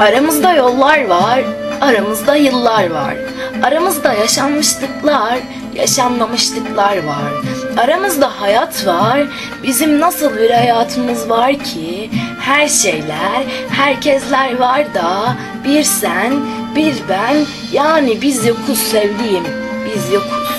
Aramızda yollar var, aramızda yıllar var. Aramızda yaşanmışlıklar, yaşanmamışlıklar var. Aramızda hayat var, bizim nasıl bir hayatımız var ki? Her şeyler, herkesler var da bir sen, bir ben, yani biz yokuz sevdiğim, biz yokuz.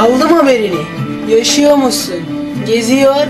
Aldım haberini. Yaşıyormuşsun. Geziyor,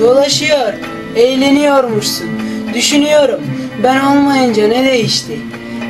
dolaşıyor, eğleniyormuşsun. Düşünüyorum. Ben olmayınca ne değişti?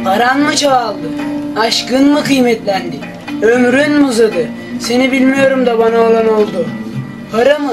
Paran mı çoğaldı? Aşkın mı kıymetlendi? Ömrün mü uzadı? Seni bilmiyorum da bana olan oldu. Para mı?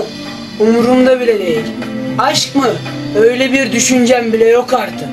Umurumda bile değil. Aşk mı? Öyle bir düşüncem bile yok artık.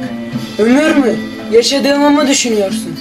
Ömür mü? Yaşadığımı mı düşünüyorsun?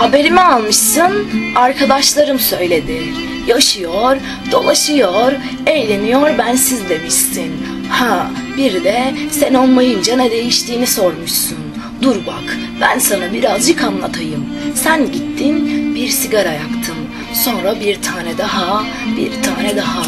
Haberimi almışsın, arkadaşlarım söyledi. Yaşıyor, dolaşıyor, eğleniyor bensiz demişsin. Ha, bir de sen olmayınca ne değiştiğini sormuşsun. Dur bak, ben sana birazcık anlatayım. Sen gittin, bir sigara yaktın. Sonra bir tane daha, bir tane daha.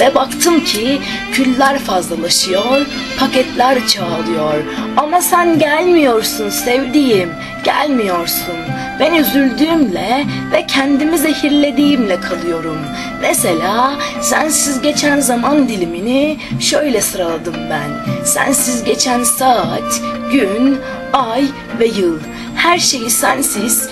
Ve baktım ki küller fazlalaşıyor, paketler çoğalıyor. Ama sen gelmiyorsun sevdiğim, gelmiyorsun. Ben üzüldüğümle ve kendimi zehirlediğimle kalıyorum. Mesela sensiz geçen zaman dilimini şöyle sıraladım ben. Sensiz geçen saat, gün, ay ve yıl. Her şeyi sensiz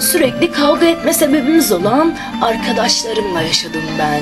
sürekli kavga etme sebebimiz olan arkadaşlarımla yaşadım ben.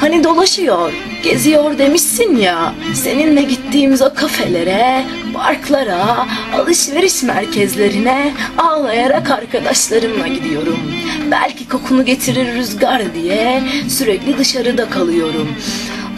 Hani dolaşıyor, geziyor demişsin ya. Seninle gittiğimiz o kafelere, parklara, alışveriş merkezlerine ağlayarak arkadaşlarımla gidiyorum. Belki kokunu getirir rüzgar diye sürekli dışarıda kalıyorum.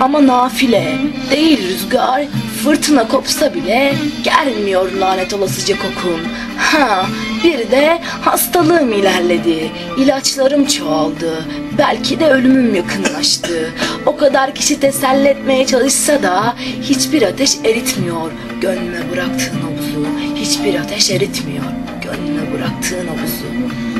Ama nafile değil rüzgar fırtına kopsa bile gelmiyor lanet olasıca kokun. Ha bir de hastalığım ilerledi. İlaçlarım çoğaldı. Belki de ölümüm yakınlaştı. O kadar kişi teselli etmeye çalışsa da hiçbir ateş eritmiyor. Gönlüme bıraktığın o buzu hiçbir ateş eritmiyor. Gönlüme bıraktığın o buzu.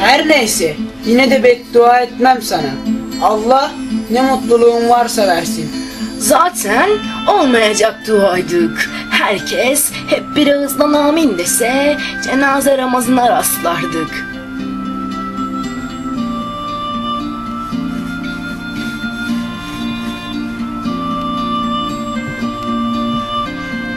Her neyse yine de beddua etmem sana. Allah ne mutluluğun varsa versin. Zaten olmayacak duaydık. Herkes hep bir ağızdan amin dese cenaze ramazına rastlardık.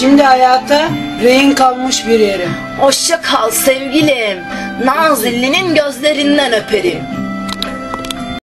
Şimdi hayata rehin kalmış bir yerim. Hoşça kal sevgilim. Nazilli'nin gözlerinden öperim.